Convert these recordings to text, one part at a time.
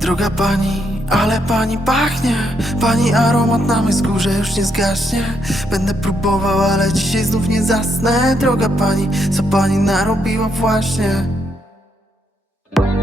Droga pani, ale pani pachnie. Pani aromat na mej skórze już nie zgaśnie. Będę próbował, ale dzisiaj znów nie zasnę. Droga pani, co pani narobiła właśnie?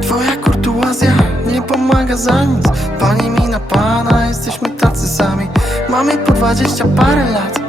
Twoja kurtuazja nie pomaga za nic. Pani mi na pana, jesteśmy tacy sami. Mamy po dwadzieścia parę lat.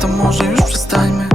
To może już przestańmy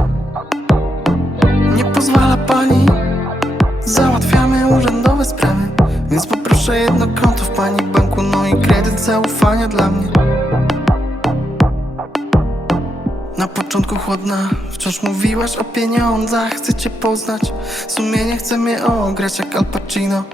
początku chłodna. Wciąż mówiłaś o pieniądzach Chcę cię poznać. Sumienie chce mnie ograć jak Al Pacino.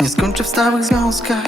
Nie skończę w stałych związkach.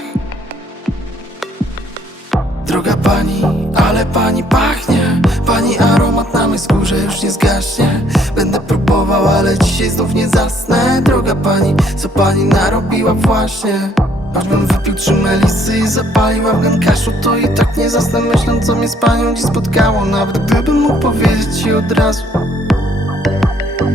Droga pani, ale pani pachnie. Pani aromat na mej skórze już nie zgaśnie. Będę próbował, ale dzisiaj znów nie zasnę. Droga pani, co pani narobiła właśnie Choćbym wypił trzy melisy i zapalił afgan kaszu To i tak nie zasnę myśląc co mnie z panią dziś spotkało. Nawet gdybym mógł powiedzieć ci od razu.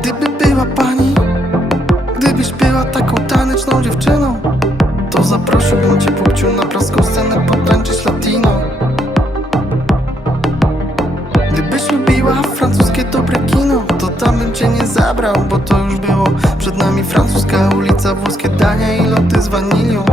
Gdyby była pani Gdybyś była taką taneczną dziewczyną To zaprosiłbym cię pupciu na praską scenę potańczyć latino. Gdybyś lubiła francuskie dobre kino To tam bym cię nie zabrał, bo to już było Przed nami francuska ulica, włoskie dania i loty z wanilią.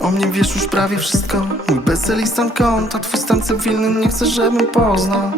O mnie wiesz już prawie wszystko. Mój i stan konta, twój stan cywilny Nie chcę, żebym poznał.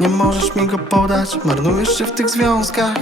Nie możesz mi go podać, marnujesz się w tych związkach.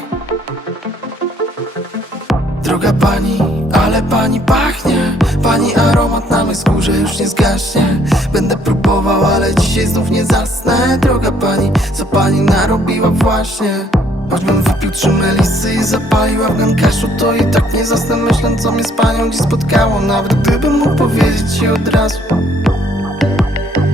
Droga pani, ale pani pachnie. Pani aromat na mej skórze już nie zgaśnie. Będę próbował, ale dzisiaj znów nie zasnę. Droga pani, co pani narobiła właśnie Choćbym wypił trzy melisy i zapalił afgan kaszu To i tak nie zasnę myśląc co mnie z panią dziś spotkało. Nawet gdybym mógł powiedzieć ci od razu.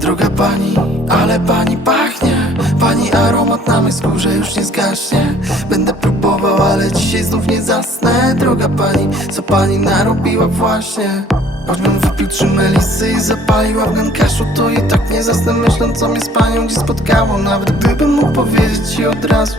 Droga pani, ale pani pachnie. Pani aromat na mej skórze już nie zgaśnie. Będę próbował, ale dzisiaj znów nie zasnę Droga pani, co pani narobiła właśnie? Choćbym wypił trzy melisy i zapalił afgan kaszu To i tak nie zasnę. Myśląc co mnie z panią dziś spotkało. Nawet gdybym mógł powiedzieć ci od razu